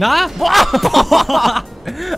Na?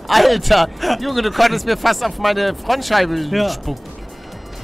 Alter, Junge, du konntest mir fast auf meine Frontscheibe Ja. spucken.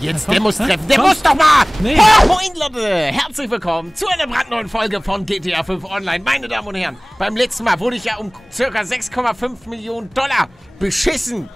Jetzt, komm, der muss hä? treffen. Der Komm. muss doch mal! Nee. Moin, Leute! Herzlich willkommen zu einer brandneuen Folge von GTA 5 Online. Meine Damen und Herren, beim letzten Mal wurde ich ja um circa 6,5 Millionen Dollar beschissen.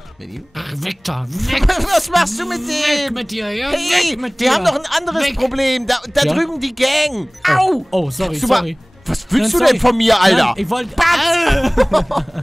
Ach, weg da. Weg. Was machst du mit Weg dem? mit dir, ja? Hey, weg mit wir dir. haben doch ein anderes Weg. Problem. Da, da Ja? drüben die Gang. Au! Oh, sorry, mal- sorry. Was willst Nein, du denn von mir, Alter? Nein, ich wollte...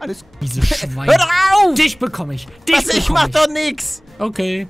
Alles Diese Schwein. Hör doch auf! Dich bekomme ich. Dich Was, ich bekomme mach doch nix. Okay.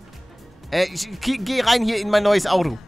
Äh, ich geh, rein hier in mein neues Auto.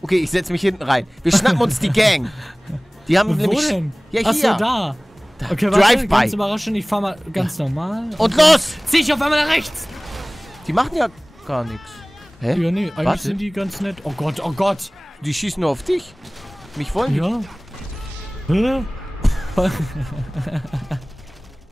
Okay, ich setz mich hinten rein. Wir schnappen uns die Gang. Die haben Wo nämlich... denn? Ja, hier. so, da. Okay, warte, ganz überraschend. Ich fahr mal ganz normal. Und los! Zieh ich auf einmal nach rechts. Die machen ja gar nichts. Hä? Ja, nee, eigentlich Warte. sind die ganz nett. Oh Gott, oh Gott. Die schießen nur auf dich. Mich wollen die. Ja.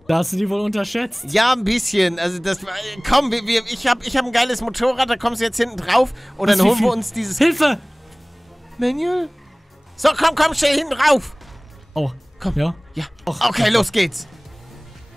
Da hast du die wohl unterschätzt. Ja, ein bisschen. Also das... Komm, wir, wir, ich hab, ich hab ein geiles Motorrad, da kommst du jetzt hinten drauf. Und Was, dann holen wir uns dieses... Hilfe! Manual? So, komm, komm, schnell hinten rauf. Oh, Komm. Ja. Ja. Ach, Okay, los geht's.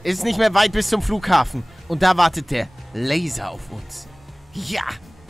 Ist nicht mehr weit bis zum Flughafen. Und da wartet der Laser auf uns. Ja.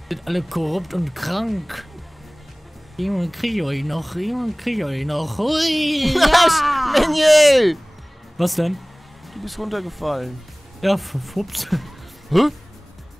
Sind alle korrupt und krank. Jemand krieg euch noch, jemand krieg euch noch. Hui, Ja. ja. Manuel! Was denn? Du bist runtergefallen. Ja, f- ups. Hä?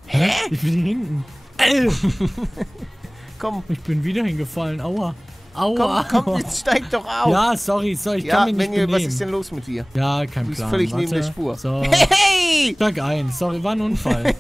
Hä? Ich bin hier hinten. Äh, Komm, ich bin wieder hingefallen. Aua. komm, Aua. komm, jetzt steig doch auf. Ja, sorry, sorry, ich Ja, kann mich nicht Manuel, was benehmen. ist denn los mit dir? Ja, kein Du bist Plan. völlig Warte. neben der Spur. So, Hey! Tag 1. Sorry, war ein Unfall.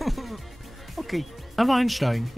Okay, Einfach einsteigen.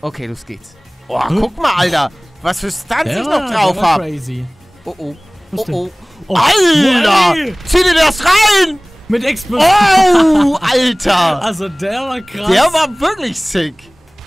okay, los geht's. Oh, guck mal, Alter. Was für Stunts ich war- noch drauf der war hab. crazy. Oh, oh. Oh, oh. Oh. Alter! Hey! Zieh dir das rein! Mit Explosion. Oh, Alter! Also der war krass. Der war wirklich sick.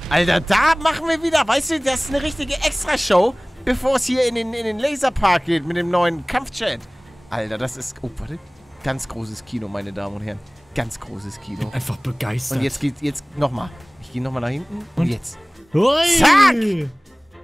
Alter, da machen wir wieder, weißt du, das ist eine richtige Extra-Show, bevor es hier in den, in den Laserpark geht mit dem neuen Kampfjet. Alter, das ist, oh, warte, ganz großes Kino, meine Damen und Herren. Ganz großes Kino. Einfach begeistert. Und jetzt geht, jetzt nochmal. Ich gehe nochmal nach hinten und, Und? jetzt. Hui. Zack!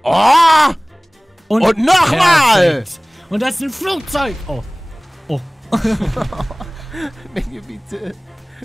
Oh! Und nochmal! Perfekt. Und das ist ein Flugzeug. Oh. Oh. Manuel, bitte.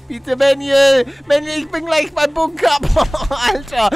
Bitte, Manuel. Manuel, ich bin gleich beim Bunker. Alter.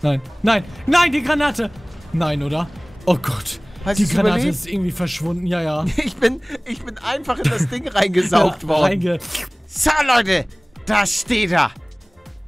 Nein, nein, nein, die Granate. Nein, oder? Oh Gott. Hast die Granate überlebt? ist irgendwie verschwunden. Ja, ja. Ich bin, ich bin einfach in das Ding reingesaugt Ja, worden. reinge So, Leute, da steht er.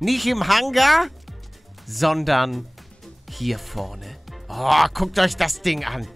Nicht im Hangar, sondern hier vorne. Oh, guckt euch das Ding an.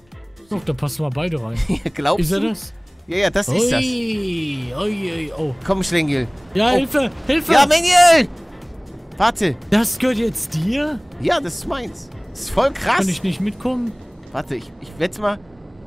oh, da passen wir beide rein. Glaubst Ist er du? das? Ja, ja, das ist das. Ui, ui, oh. Komm, Schlingel. Ja, Oh. Hilfe, Hilfe. Ja, Manuel! Warte. das gehört jetzt dir? Ja, das ist meins. Das ist voll krass. Kann ich nicht mitkommen? Warte, ich, ich wette mal.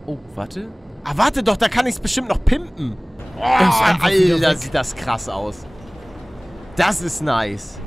Oh, warte. Ah, warte doch, da kann ich es bestimmt noch pimpen. Oh, ist Alter, sieht das krass aus. Das ist nice.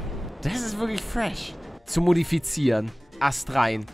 Das ist wirklich fresh. Zu modifizieren. Ast rein.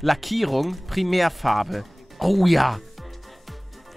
Lackierung, Primärfarbe. Oh ja.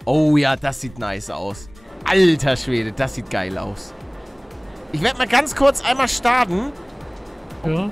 Oh ja, das sieht nice aus. Alter Schwede, das sieht geil aus. Ich werde mal ganz kurz einmal starten. Ja.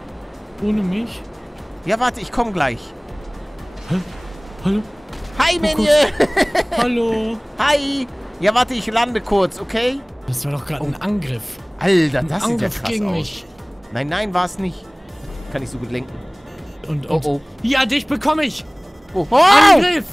Ohne mich? Ja, warte, ich komme gleich. Hallo? Hi, Oh, Minion. Hallo? Hi. Ja, warte, ich lande kurz, okay? Das war doch gerade ein Angriff. Alter, Ein das sieht ja Angriff krass gegen aus. mich. Nein, nein, war es nicht. Kann ich so gut lenken. Und, Oh, und oh. Ja, dich bekomme ich. Oh, oh! Angriff.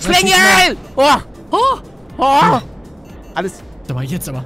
Schlingel! Oh! Oh. Oh! Alles. Sag mal, jetzt aber.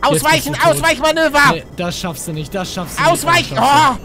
Ausweichen, tot. Ausweichmanöver! Nee, das schaffst du nicht, das schaffst du Ausweichen! nicht. schaffst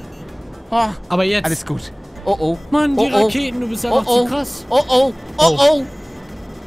Oh! Oh! Aber jetzt. Alles gut. Oh, oh. Mann, die oh, oh. Raketen, du bist Oh, einfach oh. zu krass. Oh, oh. Oh, oh.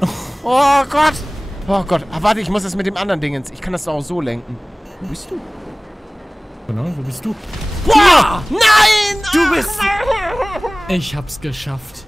Oh Gott. Oh Gott. Ah, warte, ich muss das mit dem anderen Dingens. Ich kann das auch so lenken. Wo bist du? Genau, wo bist du? Boah! Nein! Du bist... Ich hab's geschafft.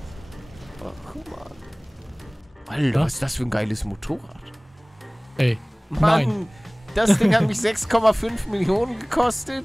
Alter, Was? was ist das für ein geiles Motorrad? Ey. Mann, Nein. das Ding hat mich 6,5 Millionen gekostet.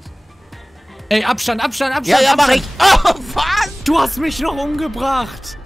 Ey, Abstand, Abstand, Abstand. Ja, ja, mach Abstand. ich. Oh, was? Du hast mich noch umgebracht.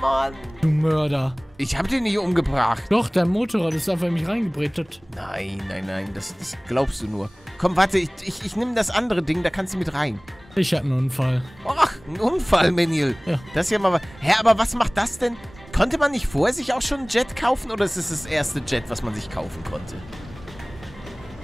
Mann. Du Mörder. Ich hab den nicht umgebracht. Doch, dein Motorrad ist einfach in mich reingebretet. Nein, nein, nein, das, das glaubst du nur. Komm, warte, ich, ich, ich nehme das andere Ding, da kannst du mit rein. Ich hatte einen Unfall. Ach, ein Unfall, Meniel. Ja. Das ist ja mal. Hä, aber was macht das denn? Konnte man nicht vorher sich auch schon ein Jet kaufen oder ist es das erste Jet, was man sich kaufen konnte?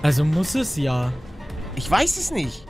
Also muss es ja. Ich weiß es nicht.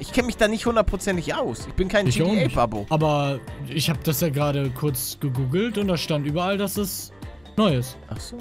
Ich kenne mich da nicht hundertprozentig aus. Ich bin kein. GTA-Babo. Aber ich habe das ja gerade kurz gegoogelt und da stand überall, dass es neu ist. Ach so.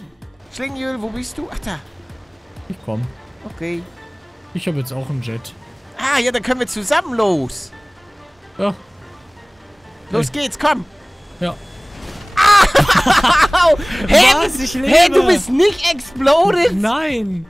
Schlingenjöl, wo bist du? Ach da. Ich komm. Okay. Ich habe jetzt auch einen Jet. Ah, ja, dann können wir zusammen los. Ja, Los geht's, komm. ja. Au! Hä, Was? Ich hä, du bist nicht exploded? Nein.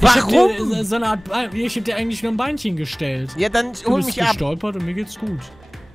Ich hab Warum? dir äh, so eine Art, Be- ich hab dir eigentlich nur ein Beinchen gestellt. Ja, dann Du hol bist mich ab. gestolpert und mir geht's gut.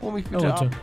Hol mich bitte warte. ab.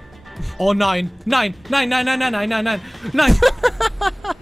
Oh nein, nein, nein, nein, nein, nein, nein, nein, nein, nein.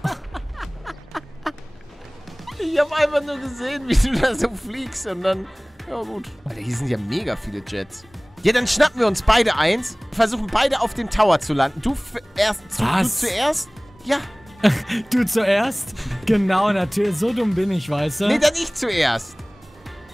Ich habe einfach nur gesehen, wie du da so fliegst und dann... Ja gut. Alter, hier sind ja mega viele Jets. Ja, dann schnappen wir uns beide eins. Versuchen beide auf dem Tower zu landen. Du erst, zu, du zuerst? Ja. Du zuerst? Genau, natürlich. So dumm bin ich, weißt du? Nee, dann ich zuerst.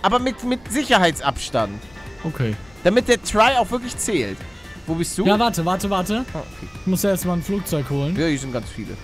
Aber mit, mit Sicherheitsabstand. Okay. Damit der Try auch wirklich zählt. Wo bist du? Ja, warte, warte, warte. Ah, okay. Ich muss ja erstmal ein Flugzeug holen. Ja, hier sind ganz viele.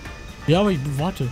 Ja, aber ich warte.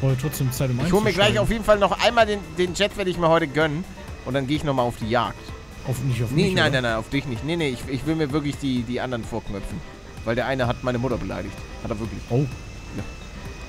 Brauche trotzdem Zeit, um Ich hole mir gleich auf jeden Fall noch einmal den, den Jet, werde ich mir heute gönnen. Und dann gehe ich nochmal auf die Jagd. Auf, nicht auf Nee, mich, nein, oder? nein, nein, auf dich nicht. Nee, nee, ich, ich will mir wirklich die, die anderen vorknöpfen. Weil der eine hat meine Mutter beleidigt. Hat er wirklich. Oh.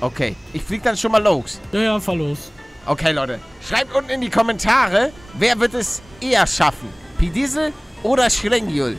Okay, ich flieg dann schon mal los. Ja, ja, fahr los. Okay, Leute. Schreibt unten in die Kommentare, wer wird es eher schaffen? Pidiesel oder Schlengjul?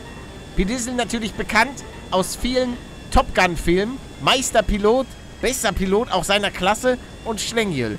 Pidiesel natürlich bekannt aus vielen Top Gun-Filmen. Meisterpilot, bester Pilot auch seiner Klasse. Und Schlengjul,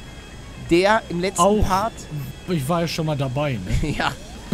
der im letzten Auch. Part... Ich war ja schon mal dabei, ne? ja,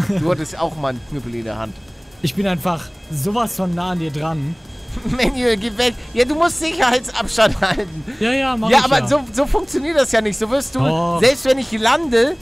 du hattest auch mal einen Knüppel in der Hand. Ich bin einfach sowas von nah an dir dran. Manuel, geh weg. Ja, du musst Sicherheitsabstand halten. Ja, ja, mach ja, ich aber ja. So, so funktioniert das ja nicht. So wirst du, Doch. selbst wenn ich lande,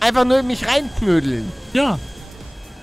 einfach nur in mich reinknödeln. Ja,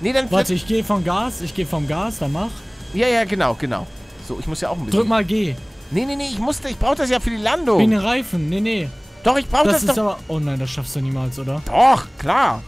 Nee, dann... warte, ich gehe vom Gas, ich gehe vom Gas, dann mach. Ja, ja, genau, genau. So, ich muss ja auch ein bisschen... Drück mal G. Nee, nee, nee, ich musste, ich brauche das ja für die Landung. eine Reifen. Nee, nee. Doch, ich brauche Das das, ist doch. aber... Oh nein, das schaffst du niemals, oder? Doch, klar.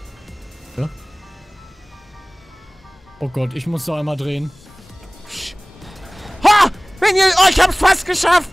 Oh Gott, ich muss doch einmal drehen. Ha! Manuel, oh, ich hab's fast geschafft.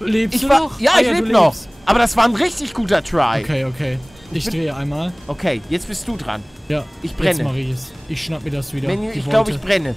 Lebst Ich du war, noch? ja, Ah ich du lebe noch. Aber das war ein richtig guter Try. Okay, okay. Ich bin- drehe einmal. Okay, jetzt bist du dran. Ja. Ich Jetzt brenne. mach ich es. Ich schnapp mir das wieder. Die ich glaube, ich brenne.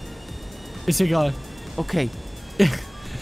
Ist egal. Okay.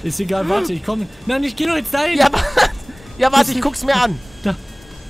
Ist egal, warte, ich komme. Nein, ich geh doch jetzt dahin. Ja, warte. Ja, warte, ich guck's mir an. Da.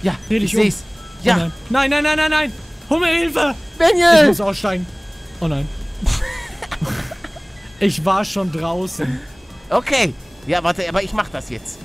Ja, Dreh ich um. seh's. Oh Ja, nein. nein, nein, nein, nein, nein. Hol mir Hilfe. Ich Manuel. muss aussteigen. Oh nein. ich war schon draußen. Okay. Ja, warte, aber ich mach das jetzt.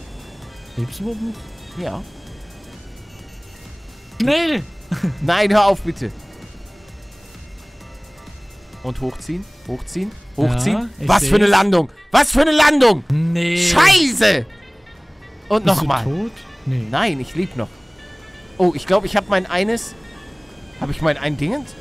Lebst du? Ja. Schnell. Nein, hör auf, bitte. Und hochziehen, hochziehen, hochziehen. ich Was für eine seh's. Landung. Was für eine Landung. Nee. Scheiße. Und nochmal. Nee. Nein, ich lebe noch. Oh, ich glaube, ich habe mein eines... Habe ich mein ein Dingens?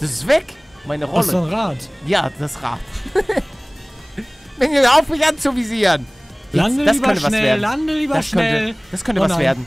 Das ist weg. Meine Aus so Rolle. ein Rad. Ja, das Rad. Wenn ihr auf mich anzuvisieren. Jetzt, Lande das lieber könnte was schnell, werden. lande lieber Das schnell. könnte, das könnte Oh was werden.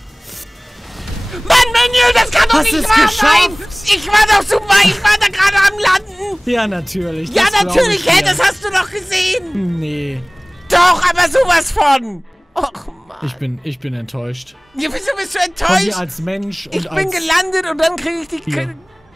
Manuel, das kann doch Hast nicht wahr sein! Ich war doch super, ich war da gerade am Landen! Ja, natürlich. Ja, natürlich, ich hä, das hast du doch gesehen! Nee, Doch, aber sowas von! Och, Mann. ich bin, ich bin enttäuscht. Ja, wieso bist du Von enttäuscht? dir als Mensch und Ich bin gelandet und dann kriege ich die. K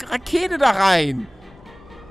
Rakete da rein.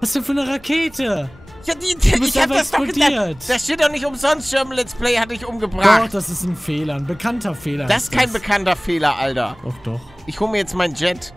Was denn für eine Rakete? Ja, die, die ich hab das doch explodiert. gedacht. Das steht doch nicht umsonst, German Let's Play hat dich Doch, umgebracht. das ist ein Fehler, ein bekannter Fehler. das ist kein bekannter Fehler, Alter. Doch, doch. Ich hole mir jetzt meinen Jet.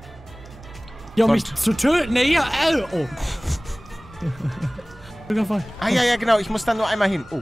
Ja, um Gott. mich zu töten. Nee, ja, oh. Ah, ja, ja, genau. Ich muss dann nur einmal hin. Oh,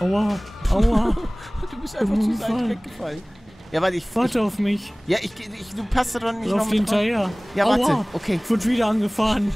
Aua, aua. du bist einfach zur Seite weggefallen. Ja, warte, ich... ich Warte auf mich. ja, ich, ich... Du passt da doch nicht Lauf noch hinterher. Ja, warte. Aua. Okay, Ich wurde wieder angefahren.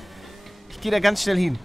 ich gehe da ganz schnell hin.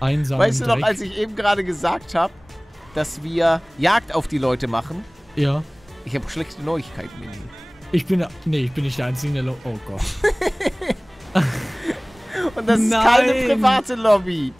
Einsam Weißt du noch, als ich eben gerade gesagt habe, dass wir Jagd auf die Leute machen? Ja. Ich habe schlechte Neuigkeiten, Mini. Ich bin... Nee, ich bin nicht der Einzige, der... Lo oh Gott. Und das ist Nein. keine private Lobby.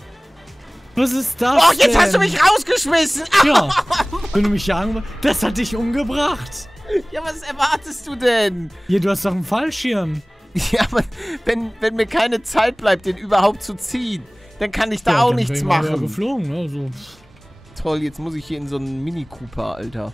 Was ist das Oh, jetzt denn? hast du mich rausgeschmissen. Ja. Wenn du mich hier ange... Das hat dich umgebracht. ja, was erwartest du denn? Ja, du hast doch einen Fallschirm. Ja, aber wenn, wenn mir keine Zeit bleibt, den überhaupt zu ziehen. Dann kann ich da Ja, auch nichts machen. geflogen, ne? So. Toll, jetzt muss ich hier in so einen Mini Cooper, Alter.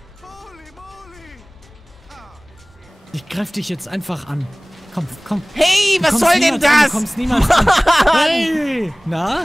Ich greif dich jetzt einfach an. Komm, komm. Hey, was soll denn niemals An, du das? kommst an. Hey! Na?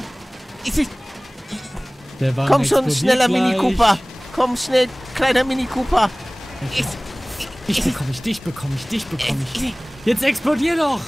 Ich, ich, komm schon, schneller gleich. Mini Cooper. Komm schnell, kleiner Mini Cooper. Ich, Dich bekomme ich, dich bekomme ich, dich bekomme ich. Jetzt explodier doch!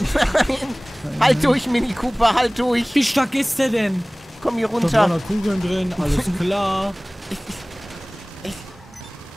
halt durch, Mini Cooper, halt durch. Wie stark ist der denn? Komm hier Da runter. waren Kugeln drin, alles klar.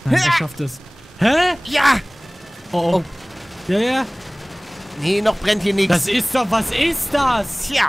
Nein, er schafft es. Hä? Ja. Oh, oh. Ja, ja. Nee, noch brennt hier nichts. Das ist doch, was ist das? Tja.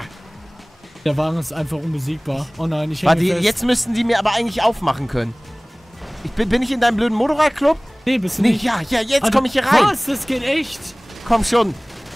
Der Wagen ist einfach unbesiegbar. Oh nein, ich hänge Warte, fest. jetzt müssten die mir aber eigentlich aufmachen können. Ich bin, bin ich in deinem blöden Motorradclub? Nee, bist du Nee, nicht. ja, ja, jetzt Ah, komme ich hier rein. Was? Das geht echt? Komm schon.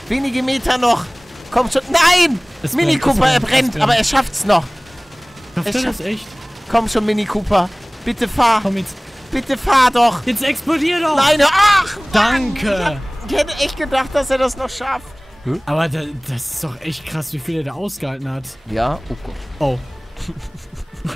Wenige Meter noch. Komm schon. Nein! Es Mini brennt, Cooper, er brennt, brennt, aber er schafft's noch. Schafft er schafft- das echt? Komm schon, Mini Cooper. Bitte fahr. Komm jetzt. Bitte fahr doch. Jetzt explodier doch! Nein, ach! Danke! Ich hätte echt gedacht, dass er das noch schafft. Aber da, das ist doch echt krass, wie viel er da ausgehalten hat. Ja, oh Gott. Oh.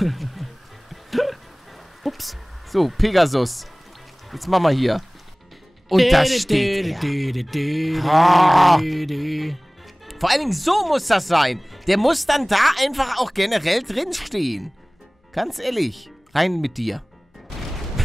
Ups. So, Pegasus. Jetzt machen wir hier. Und da steht er. Ah. Vor allen Dingen so muss das sein. Der muss dann da einfach auch generell drinstehen. Ganz ehrlich. Rein mit dir.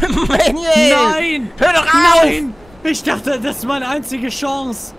Manuel! Nein! Hör doch auf! Nein! Ich dachte, das ist meine einzige Chance.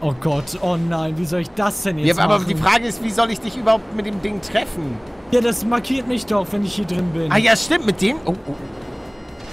Oh Gott, oh nein, wie soll ich das denn jetzt Ja, aber machen? die Frage ist, wie soll ich dich überhaupt mit dem Ding treffen? Ja, das markiert mich doch, wenn ich hier drin bin. Ah ja, stimmt, mit dem. Oh, oh.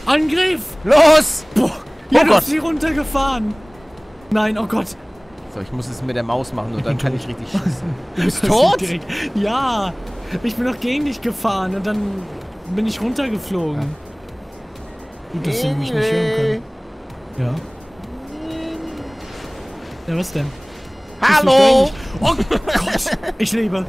Angriff! Los! Boah, ja, Oh du Gott. hast sie runtergefahren. Nein, oh Gott. So, ich muss es mit der Maus machen und dann kann ich richtig schießen. Du bist tot? Ja, ich bin doch gegen dich gefahren und dann bin ich runtergeflogen. Gut, dass sie mich nicht hören können. Ja. Ja, was denn? Hallo! Oh Gott, ich lebe.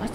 Was?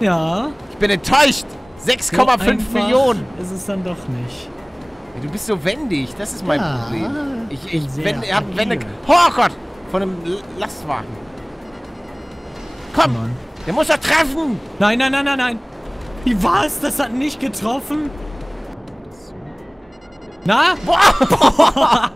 Ja. Ich bin enttäuscht. so 6,5 einfach Millionen. Ist es dann doch nicht. Ja, Du bist so wendig, das ist mein Ja, Problem. Ich, ich wende, er hat wende, oh Gott, von einem Lastwagen. Komm, Mann. der muss doch treffen. Nein, nein, nein, nein, nein. Wie war es? Das hat nicht getroffen? Na?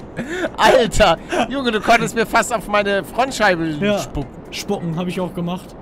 Alter, Junge, du konntest mir fast auf meine Frontscheibe Ja. spucken. Spucken habe ich auch gemacht.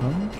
Hm?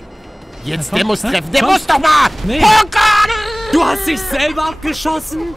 Jetzt, komm, der muss treffen. Der Komm. muss doch mal. Nee. Oh Gott. Du hast dich selber abgeschossen?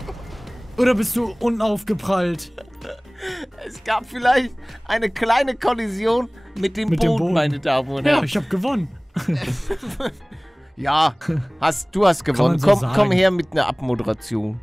Oder bist du unten aufgeprallt? Es gab vielleicht eine kleine Kollision mit dem, Mit dem Boden, Boden. meine Damen und Ja, Herren. ich habe gewonnen. Ja, hast, du hast gewonnen. so komm, sagen. komm her mit einer Abmoderation.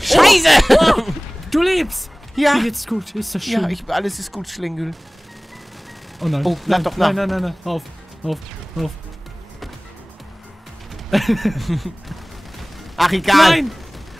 Scheiße! Du lebst. Ja, Mir geht's gut. Ist das schön? ja, ich, alles ist gut, Schlingel. oh nein. Oh, lad nein, doch nach. Nein, nein, nein, nein. Auf, auf, auf. Ach, egal. Nein!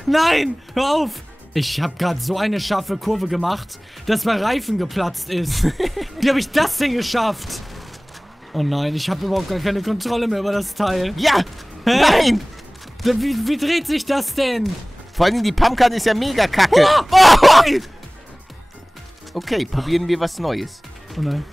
Nein! Hör auf! Ich habe gerade so eine scharfe Kurve gemacht, dass mein Reifen geplatzt ist. Wie habe ich das denn geschafft? Oh nein, ich habe überhaupt gar keine Kontrolle mehr über das Teil. Ja! Hä? Nein! Wie, wie dreht sich das denn? Vor allem die Pumpkin ist ja mega kacke. Oh, Oh! Okay, probieren wir was Neues. Oh nein.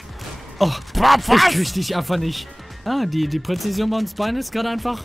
Oh, Boah, ich was? krieg dich einfach nicht. Ah, die, die Präzision bei uns beiden ist gerade einfach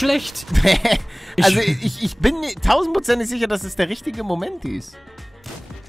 schlecht. also ich, ich bin tausendprozentig sicher, dass es der richtige Moment ist.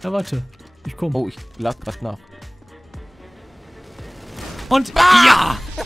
Ja, warte. Ich komm. Oh, ich lade gerade nach. Und Ah! ja!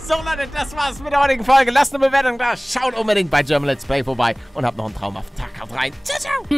So Leute, das war's mit der heutigen Folge. Lasst eine Bewertung da. Schaut unbedingt bei German Let's Play vorbei und habt noch einen traumhaften Tag. Haut rein. Ciao, ciao.